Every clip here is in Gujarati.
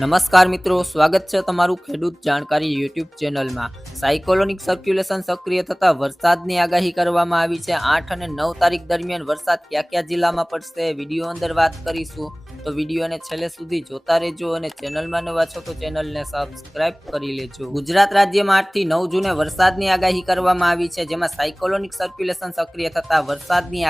નમસ્કાર મિત્રો, સ્વાગત છે તમારું ખેડૂત જાણકારી યુટ્યુબ ચેનલમાં. સાયકોલોનિક સર્ક્યુલેશન સક્રિય થતા વરસાદની આગાહી કરવામાં આવી છે. આઠ અને નવ તારીખ દરમિયાન વરસાદ કયા કયા જિલ્લામાં પડશે વીડિયો અંદર વાત કરીશું. તો વિડીયોને છેલ્લે સુધી જોતા રહેજો અને ચેનલમાં નવા છો તો ચેનલને સબસ્ક્રાઇબ કરી લેજો. ગુજરાત રાજ્યમાં આઠથી નવ જૂને વરસાદની આગાહી કરવામાં આવી છે, જેમાં સાયકોલોનિક સર્ક્યુલેશન સક્રિય થતા વરસાદની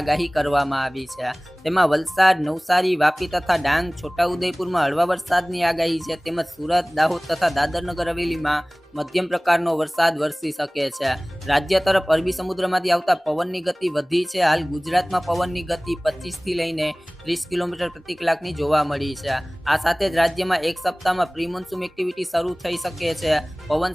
આગાહી કરવામાં આવી છે. તેમાં વલસાડ, નવસારી, વાપી તથા ડાંગ, છોટાઉદેપુરમાં હળવા વરસાદની આગાહી છે. તેમજ સુરત, દાહોદ તથા દાદરનગર હવેલીમાં મધ્યમ પ્રકારનો વરસાદ વરસી શકે છે. રાજ્ય તરફ અરબી સમુદ્રમાંથી આવતા પવનની ગતિ વધી છે. હાલ ગુજરાતમાં પવનની ગતિ પચીસથી લઈને ત્રીસ કિલોમીટર પ્રતિ કલાકની જોવા મળી છે. આ સાથે જ રાજ્યમાં એક સપ્તાહમાં પ્રી મોન્સૂન એક્ટિવિટી શરૂ થઈ શકે છે. પવન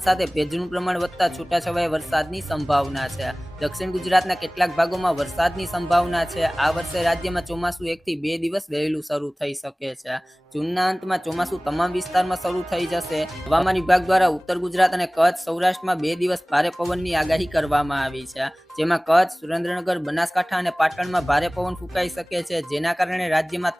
સાથે ભેજનું પ્રમાણ વધતા છૂટાછવાયા વરસાદની સંભાવના છે. દક્ષિણ ગુજરાતના કેટલાક ભાગોમાં વરસાદની સંભાવના છે. આ વર્ષે રાજ્યમાં ચોમાસું એકથી બે દિવસ વહેલું શરૂ થઈ શકે છે. જૂનના અંતમાં ચોમાસું તમામ વિસ્તારમાં શરૂ થઈ જશે. હવામાન વિભાગ દ્વારા ઉત્તર ગુજરાત અને કચ્છ સૌરાષ્ટ્રમાં બે દિવસ ભારે પવનની આગાહી કરવામાં આવી છે. જેમાં કચ્છ, સુરેન્દ્રનગર, બનાસકાંઠા અને પાટણમાં ભારે પવન ફૂંકાઈ શકે છે. જેના કારણે રાજ્યમાં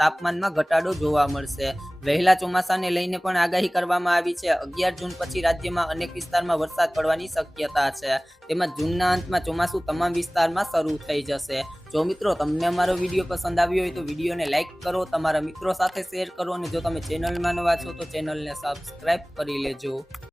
તાપમાનમાં ઘટાડો જોવા મળશે. વહેલા ચોમાસાને લઈને પણ આગાહી કરવામાં આવી છે. અગિયાર જૂન પછી રાજ્યમાં અનેક વિસ્તારમાં વરસાદ પડવાની શક્યતા છે. તેમજ જૂનના અંતમાં ચોમાસું તમામ વિસ્તારમાં શરૂ થઈ જશે. જો મિત્રો તમને અમારો વીડિયો પસંદ આવ્યો હોય તો વિડીયોને લાઇક કરો, તમારા મિત્રો સાથે શેર કરો અને જો તમે ચેનલમાં નવા છો તો ચેનલને સબસ્ક્રાઇબ કરી લેજો.